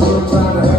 Sometimes I